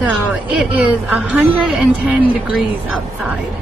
So it is 110 degrees outside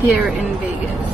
here in Vegas.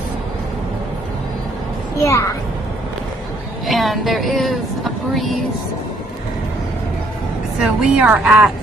Yeah. And there is a breeze. So we are at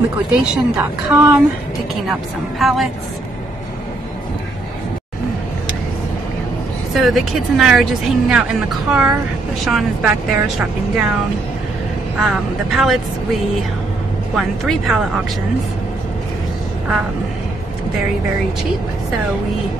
liquidation.com picking up some pallets. So the kids and I are just hanging out in the car. Sean is back there strapping down. Um, the pallets, we won three pallet auctions. Um, very, very cheap. So we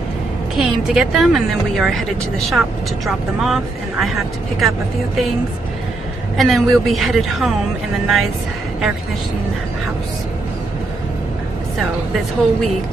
came to get them and then we are headed to the shop to drop them off and I have to pick up a few things and then we'll be headed home in the nice air conditioned house. So this whole week,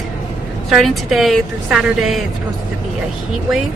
starting today through Saturday, it's supposed to be a heat wave.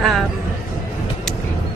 Um,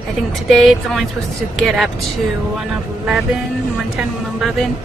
I think today it's only supposed to get up to 111, 110, 111.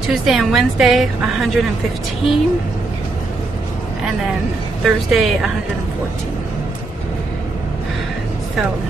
Tuesday and Wednesday, 115. And then Thursday, 114. So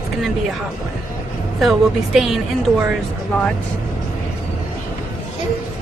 it's gonna be a hot one. So we'll be staying indoors a lot.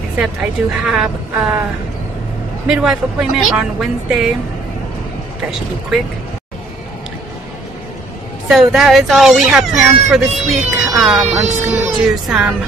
Except I do have a midwife appointment Okay. on Wednesday. That should be quick. So that is all we have planned for this week. Um, I'm just gonna do some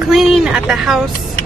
cleaning at the house,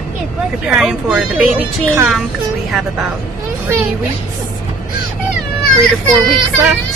preparing for the baby to come because we have about three weeks, three to four weeks left.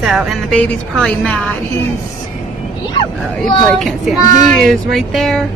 So, and the baby's probably mad. He's, uh, you probably can't see him. He is right there.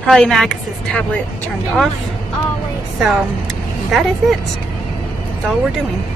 Probably mad because his tablet turned off. So, that is it. That's all we're doing.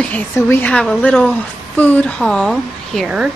Okay, so we have a little food haul here.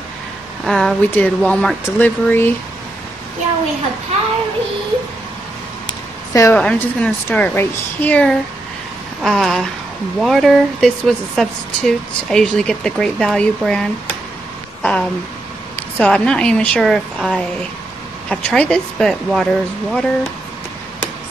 Uh, we did Walmart delivery. Yeah, we have Perry. So I'm just going to start right here. Uh, water. This was a substitute. I usually get the Great Value brand. Um, so I'm not even sure if I have tried this, but water is water.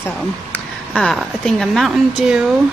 So uh, I think a Mountain Dew.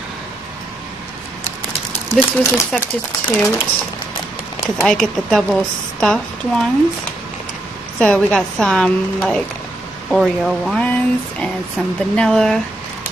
This was a substitute because I get the double stuffed ones. So we got some like Oreo ones and some vanilla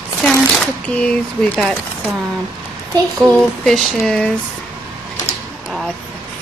sandwich cookies. We got some Fishy. goldfishes, uh,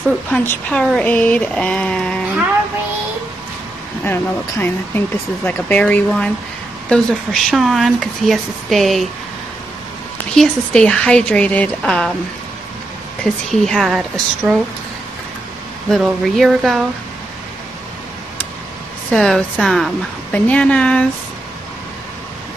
fruit punch Powerade, and Perry. I don't know what kind. I think this is like a berry one. Those are for Sean because he has to stay. He has to stay hydrated because he had a stroke a little over a year ago. So some bananas,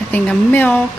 I think a milk,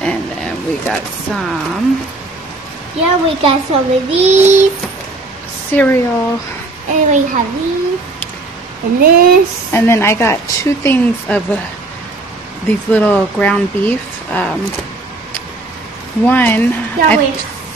and then we got some Yeah, we got some of these. cereal. And we have these. And this. And then I got two things of uh, these little ground beef. Um, one, Yeah.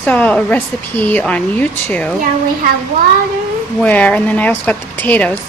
Saw a recipe on YouTube Yeah, we have water. where, and then I also got the potatoes,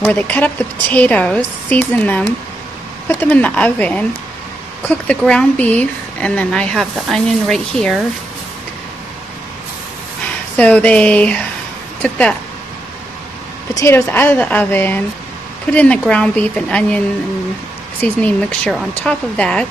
where they cut up the potatoes, season them, put them in the oven, cook the ground beef, and then I have the onion right here. So they took the potatoes out of the oven, put in the ground beef and onion and seasoning mixture on top of that,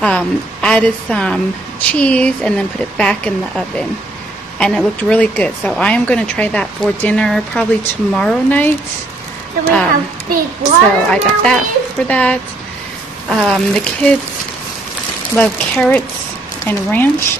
um, added some cheese, and then put it back in the oven. And it looked really good. So I am going to try that for dinner probably tomorrow night. And we Um, have big. So I got that for that. Um, the kids love carrots and ranch.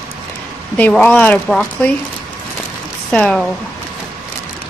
They were all out of broccoli. So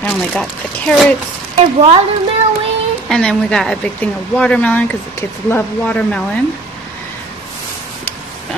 I only got the carrots. And watermelon. And then we got a big thing of watermelon because the kids love watermelon.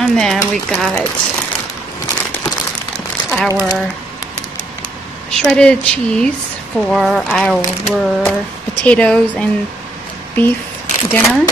And then we got our shredded cheese for our potatoes and beef dinner.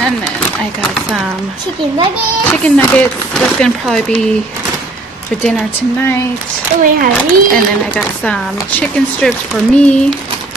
And then I got some Chicken nuggets. chicken nuggets. That's going to probably be for dinner tonight. Oh, and we have these. And then I got some chicken strips for me.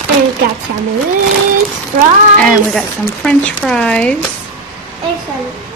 And we got some. Fries. And we got some french fries. And some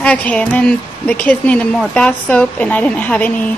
Okay, and then the kids needed more bath soap, and I didn't have any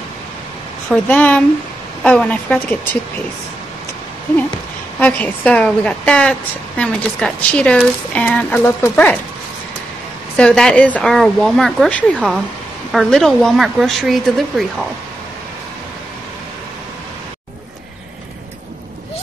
for them. Oh, and I forgot to get toothpaste. Dang it. Okay, so we got that. Then we just got Cheetos and a loaf of bread. So that is our Walmart grocery haul, our little Walmart grocery delivery haul.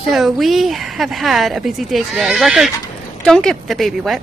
So we have had a busy day today. Record, don't get the baby wet.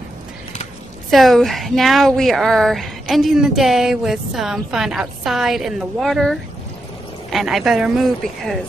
So now we are ending the day with some fun outside in the water. And I better move because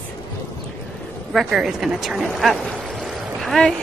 Wrecker is going to turn it up high.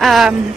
Um,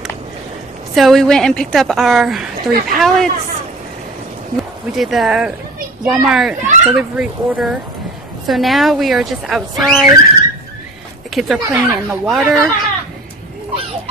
so we went and picked up our three pallets. We did the Walmart delivery order. So now we are just outside. The kids are playing in the water.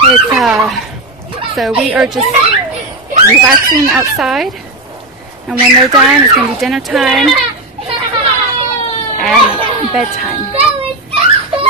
It's uh, so we are just relaxing outside. And when they're done, it's going to be dinner time and bedtime.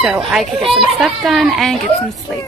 So I could get some stuff done and get some sleep.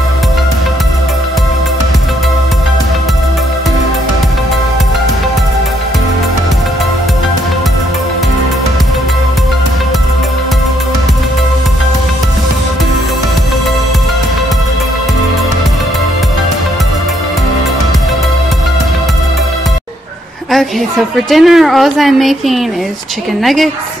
Okay, so for dinner, all I'm making is chicken nuggets,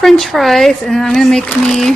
french fries, and I'm going to make me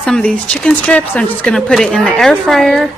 some of these chicken strips. I'm just going to put it in the air fryer,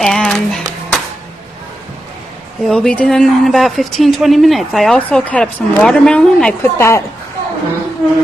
and it will be done in about 15-20 minutes. I also cut up some watermelon. I put that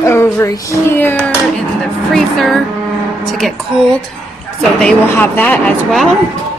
over here in the freezer to get cold, so they will have that as well.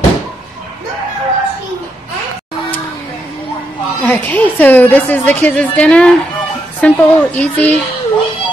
Okay, so this is the kids' dinner. Simple, easy,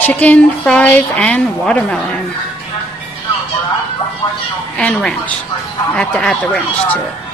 chicken, fries, and watermelon. And ranch. I have to add the ranch to it.